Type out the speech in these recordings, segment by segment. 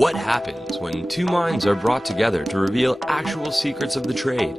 What happens when two minds are brought together to reveal actual secrets of the trade?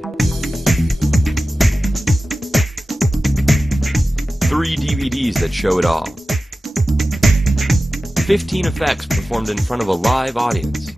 Three DVDs that show it all. 15 effects performed in front of a live audience.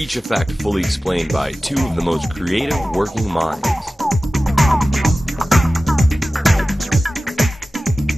Each effect fully explained by two of the most creative working minds.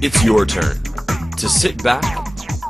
It's your turn to sit back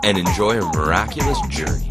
and enjoy a miraculous journey.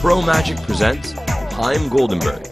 Pro Magic presents Haim Goldenberg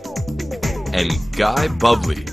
and Guy Bavli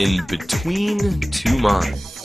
in Between Two Minds.